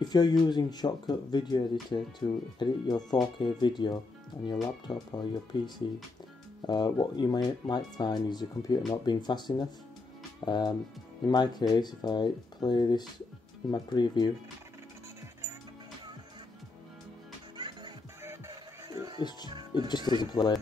if you're using Shotcut Video Editor to edit your 4K video on your laptop or your PC, uh, what you might, might find is your computer not being fast enough. Um, in my case, if I play this in my preview, it just doesn't play.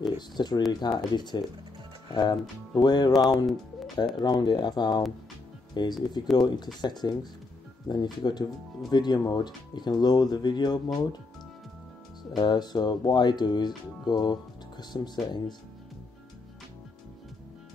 It's just really can't edit it. Um, the way around uh, around it I found is if you go into settings, then if you go to video mode, you can lower the video mode. Uh, so what I do is go to custom settings.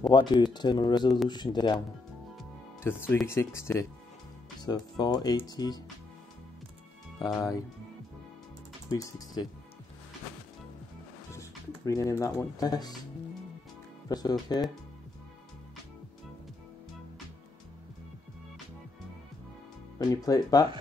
What I do is turn my resolution down to 360, so 480 by 360. Just rename that one test. Press OK. When you play it back,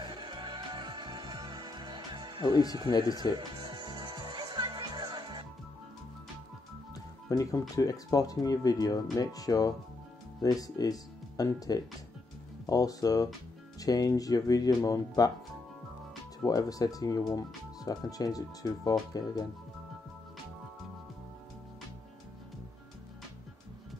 at least you can edit it. When you come to exporting your video, make sure this is unticked. Also, change your video mode back to whatever setting you want. So I can change it to 4K again.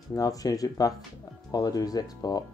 So now I've changed it back, all I do is export.